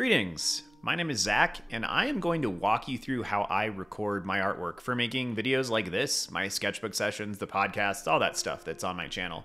Greetings! My name is Zack, and I am going to walk you through how I record my artwork for making videos like this, my sketchbook sessions, the podcasts, all that stuff that's on my channel.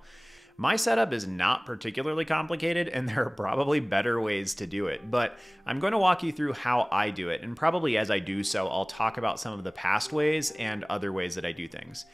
My setup is not particularly complicated, and there are probably better ways to do it, but I'm going to walk you through how I do it, and probably as I do so, I'll talk about some of the past ways and other ways that I do things.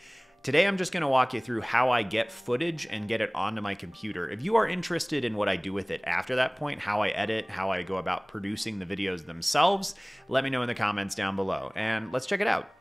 Today I'm just going to walk you through how I get footage and get it onto my computer. If you are interested in what I do with it after that point, how I edit, how I go about producing the videos themselves, let me know in the comments down below, and let's check it out.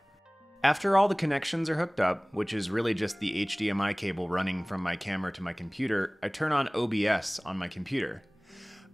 After all the connections are hooked up, which is really just the HDMI cable running from my camera to my computer, I turn on OBS on my computer.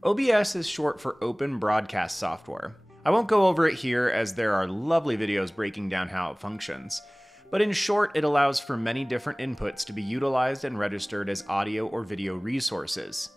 OBS is short for Open Broadcast Software. I won't go over it here as there are lovely videos breaking down how it functions. But in short, it allows for many different inputs to be utilized and registered as audio or video resources.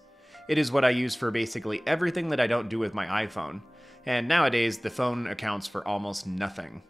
It is what I use for basically everything that I don't do with my iPhone, and nowadays the phone accounts for almost nothing.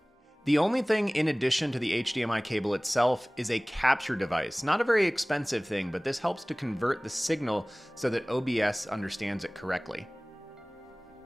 The only thing in addition to the HDMI cable itself is a capture device. Not a very expensive thing, but this helps to convert the signal so that OBS understands it correctly.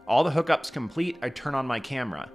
All the hookups complete, I turn on my camera.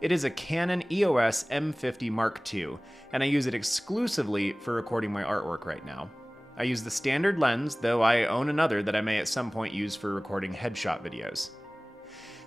It is a Canon EOS M50 Mark II, and I use it exclusively for recording my artwork right now. I use the standard lens, though I own another that I may at some point use for recording headshot videos.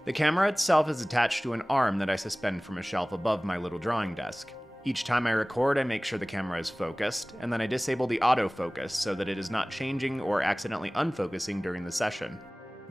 The camera itself is attached to an arm that I suspend from a shelf above my little drawing desk. Each time I record, I make sure the camera is focused, and then I disable the autofocus so that it is not changing or accidentally unfocusing during the session.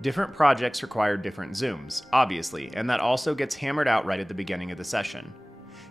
Different projects require different zooms, obviously, and that also gets hammered out right at the beginning of the session.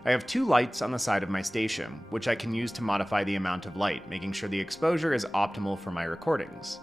I have two lights on the side of my station, which I can use to modify the amount of light, making sure the exposure is optimal for my recordings.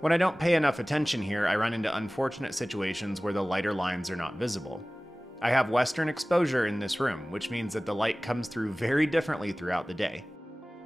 When I don't pay enough attention here, I run into unfortunate situations where the lighter lines are not visible. I have western exposure in this room, which means that the light comes through very differently throughout the day.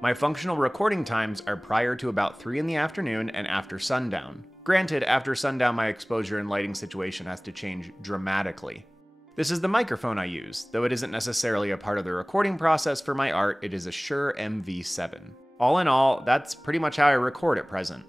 My functional recording times are prior to about 3 in the afternoon and after sundown. Granted, after sundown my exposure and lighting situation has to change dramatically. This is the microphone I use, though it isn't necessarily a part of the recording process for my art, it is a Shure MV7. All in all, that's pretty much how I record at present.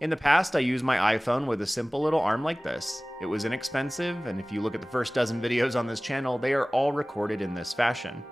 In the past, I used my iPhone with a simple little arm like this. It was inexpensive, and if you look at the first dozen videos on this channel, they are all recorded in this fashion.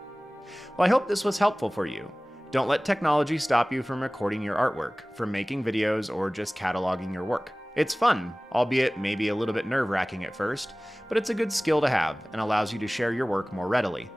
Well, I hope this was helpful for you. Don't let technology stop you from recording your artwork, from making videos, or just cataloging your work. It's fun, albeit maybe a little bit nerve wracking at first, but it's a good skill to have and allows you to share your work more readily.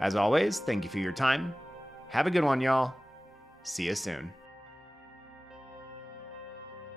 As always, thank you for your time. Have a good one, y'all. See you soon.